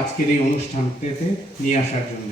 আজকের এই অনুষ্ঠানটিতে নিয়ে আসার জন্য।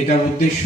এটার উদ্দেশ্য,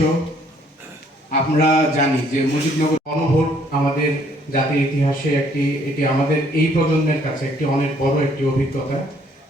আমরা জানি যে মুজিবনগর গণভোট আমাদের জাতির ইতিহাসে একটি, এটি আমাদের এই প্রজন্মের কাছে একটি অনেক বড় একটি অভিজ্ঞতা।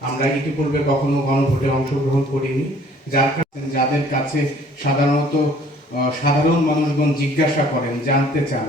আমরা ইতিপূর্বে কখনো গণভোটে অংশগ্রহণ করিনি। যার কাছে যাদের কাছে সাধারণত সাধারণ মানুষগণ জিজ্ঞাসা করেন, জানতে চান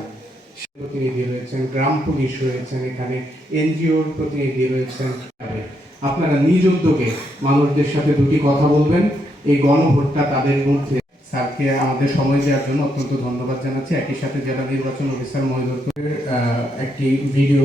প্রতিনিধি রয়েছেন, গ্রাম পুলিশ রয়েছেন এখানে, এনজিওর প্রতিনিধি রয়েছেন। আপনারা নিজ উদ্যোগে মানুষদের সাথে দুটি কথা বলবেন। এই গণভোটটা তাদের মধ্যে। স্যারকে আমাদের সময় দেওয়ার জন্য অত্যন্ত ধন্যবাদ জানাচ্ছি। একই সাথে জেলা নির্বাচন অফিসার মহিদুলকে একটি ভিডিও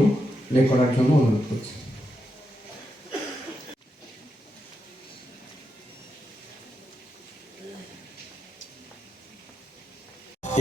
প্লে করার জন্য অনুরোধ করছি।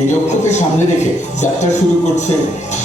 এই লক্ষ্যকে সামনে রেখে যাত্রা শুরু করছে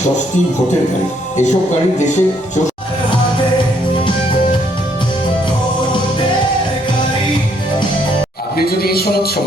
দশটি ভোটের গাড়ি। এসব গাড়ি দেশে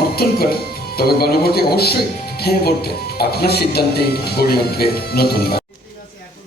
সমর্থন করেন তবে গণভোটে অবশ্যই হ্যাঁ ভোট। দেন আপনার সিদ্ধান্তেই গড়ে উঠবে নতুন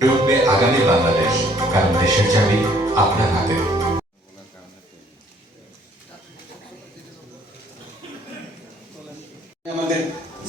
উঠবে আগামী বাংলাদেশ কারণ দেশের চাবি আপনার হাতে। আমাদের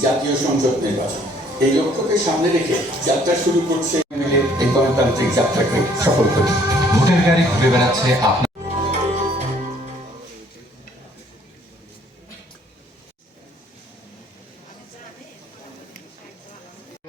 জাতীয় সংসদ নির্বাচন। এই লক্ষ্যকে সামনে রেখে যাত্রা শুরু করছে মিলে এই গণতান্ত্রিক যাত্রাকে সফল করে। ভোটের গাড়ি ঘুরে বেড়াচ্ছে আপনার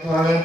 ধরনের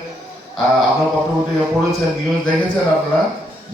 আপনারা পত্রপত্রিকা পড়েছেন নিউজ দেখেছেন আপনারা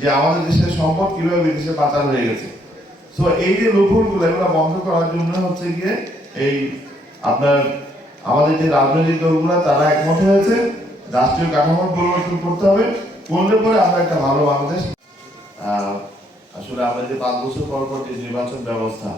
যে আমাদের দেশের সম্পদ কীভাবে বিদেশে পাচার হয়ে গেছে। তো এই যে লুফুলগুলো এগুলো বন্ধ করার জন্য হচ্ছে গিয়ে এই আপনার আমাদের যে রাজনৈতিক দলগুলো, তারা একমত হয়েছে, রাষ্ট্রীয় কাঠামো পরিবর্তন করতে হবে, করলে পরে আমরা একটা ভালো বাংলাদেশ। আসলে আমরা যে পাঁচ বছর পর পর যে নির্বাচন ব্যবস্থা,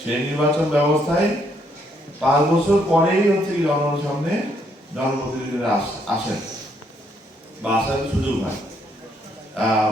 সেই নির্বাচন ব্যবস্থায় পাঁচ বছর পরেই হচ্ছে জনগণের সামনে জনপ্রতিনিধিরা আস- আসেন। বা আসার সুযোগ হয়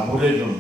ভোটের জন্য।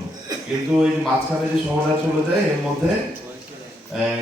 কিন্তু এই মাঝখানে যে সময়টা চলে যায়, এর মধ্যে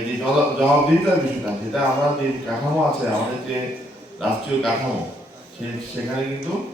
যে জবাব- জবাবদিহিতার বিষয়টা, সেটা আমরা যে কাঠামো আছে, আমাদের যে রাষ্ট্রীয় কাঠামো, সে- সেখানে কিন্তু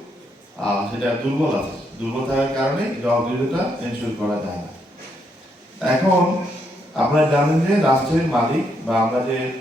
সেটা দুর্বল আছে। দুর্বল থাকার কারণে জবাবদিহিতা এনশিওর করা যায় না। এখন, আপনারা জানেন যে রাষ্ট্রের মালিক বা আমরা যে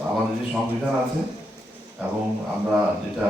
আমাদের যে সংবিধান আছে এবং আমরা যেটা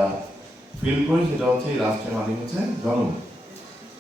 ফিল করি সেটা হচ্ছে এই রাষ্ট্রের মালিক হচ্ছে জনগণ।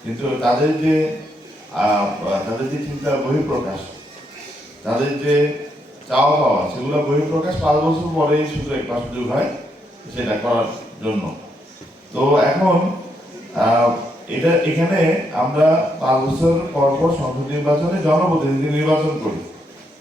কিন্তু তাদের যে তাদের যে চিন্তার বহিঃপ্রকাশ, তাদের যে চাওয়া পাওয়া, সেগুলো বহিঃপ্রকাশ পাঁচ বছর পরেই শুধু একটা সুযোগ হয় সেটা করার জন্য। তো এখন এটা এখানে আমরা পাঁচ বছর পর পর সংসদ নির্বাচনে জনপ্রতিনিধি নির্বাচন করি।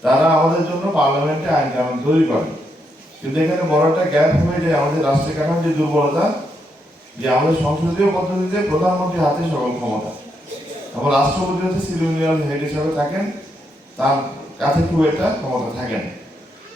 তারা আমাদের জন্য পার্লামেন্টে আইন কানুন তৈরি করে কিন্তু এখানে বড় একটা গ্যাপ হয়ে যায়, আমাদের রাষ্ট্রের কাঠামোর যে দুর্বলতা, যে আমাদের সংসদীয় পদ্ধতিতে প্রধানমন্ত্রীর হাতে সকল ক্ষমতা। এবং রাষ্ট্রপতি হচ্ছে সিরিমিনাল হেড হিসাবে থাকেন, তার কাছে খুব একটা ক্ষমতা থাকে না।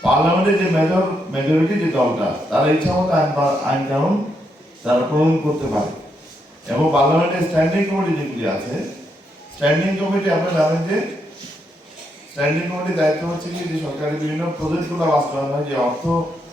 পার্লামেন্টে যে মেজর মেজরিটি যে দলটা, তারা ইচ্ছা মতো আইন আইন কানুন তারা প্রণয়ন করতে পারে। এবং পার্লামেন্টের স্ট্যান্ডিং কমিটি যেগুলি আছে স্ট্যান্ডিং কমিটি আপনারা জানেন যে স্ট্যান্ডিং কমিটির দায়িত্ব হচ্ছে কি যে সরকারি বিভিন্ন প্রজেক্টগুলো বাস্তবায়ন হয়, যে অর্থ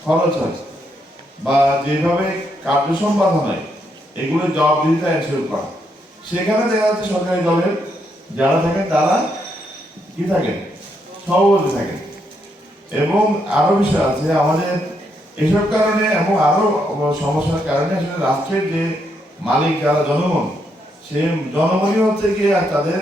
খরচ হয় বা যেভাবে কার্য সম্পাদন হয়, এগুলো জবাবদিহিতা এনশিওর করা। সেখানে দেখা যাচ্ছে সরকারি দলের যারা থাকেন, তারা কি থাকেন? সভাপতি থাকেন। এবং আরও বিষয় আছে, আমাদের এসব কারণে এবং আরও সমস্যার কারণে আসলে রাষ্ট্রের যে মালিক যারা জনগণ, সে জনগণই হচ্ছে আর তাদের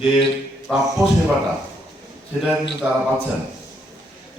যে প্রাপ্য সেবাটা সেটা কিন্তু তারা পাচ্ছেন না।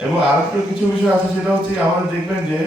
এবং আর কিছু বিষয় আছে, সেটা হচ্ছে আমরা দেখবেন যে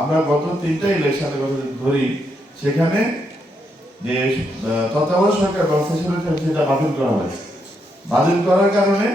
আমরা গত তিনটা ইলেকশনে ধরি, সেখানে যে তত্ত্বাবধায়ক সরকার ব্যবস্থা ছিল সেটা বাতিল করা হয়েছে। বাতিল করার কারণে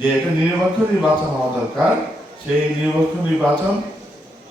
যে, একটা নিরপেক্ষ নির্বাচন হওয়া দরকার। সেই নিরপেক্ষ নির্বাচন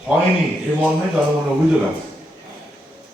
হয়নি এ মর্মে জনগণের অভিযোগ আছে।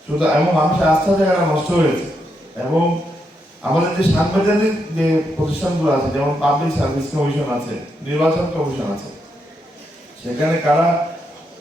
শুধু এবং মানুষের আস্থা জায়গাটা নষ্ট হয়েছে। এবং আমাদের যে সাংবিধানিক যে প্রতিষ্ঠানগুলো আছে, যেমন পাবলিক সার্ভিস কমিশন আছে, নির্বাচন কমিশন আছে, সেখানে কারা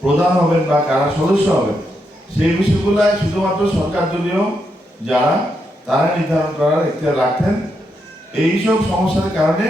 প্রধান হবেন বা কারা সদস্য হবেন, সেই বিষয়গুলো শুধুমাত্র সরকার দলীয় যারা, তারা নির্ধারণ করার এখতিয়ার রাখতেন। এইসব সমস্যার কারণে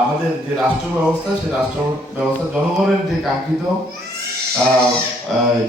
আমাদের যে রাষ্ট্র ব্যবস্থা সেই রাষ্ট্র ব্যবস্থা জনগণের যে কাঙ্ক্ষিত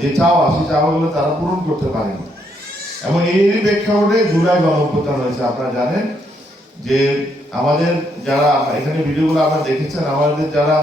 যে চাওয়া, সেই চাওয়াগুলো তারা পূরণ করতে পারেনি। এবং এই প্রেক্ষাপটে জুলাই গণঅভ্যুত্থান হয়েছে, আপনারা জানেন যে আমাদের যারা এখানে ভিডিওগুলো আপনারা দেখেছেন, আমাদের যারা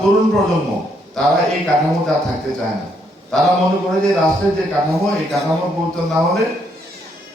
তরুণ প্রজন্ম, তারা এই কাঠামোতে আর থাকতে চায় না। তারা মনে করে যে রাষ্ট্রের যে কাঠামো, এই কাঠামো পরিবর্তন না হলে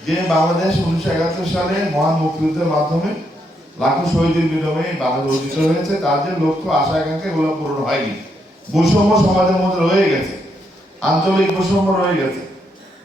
যে বাংলাদেশ উনিশশো একাত্তর সালে মহান মুক্তিযুদ্ধের মাধ্যমে লাখো শহীদের বিনিময়ে বাংলাদেশ অর্জিত হয়েছে তার যে লক্ষ্য, আশা, আকাঙ্ক্ষা, এগুলো পূরণ হয়নি। বৈষম্য সমাজের মধ্যে রয়ে গেছে। আঞ্চলিক বৈষম্য রয়ে গেছে।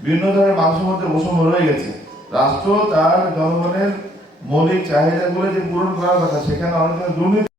বিভিন্ন ধরনের মানুষের মধ্যে বৈষম্য রয়ে গেছে। রাষ্ট্র তার জনগণের মৌলিক চাহিদাগুলো যে পূরণ করার কথা, সেখানে অনেক দুর্নীতি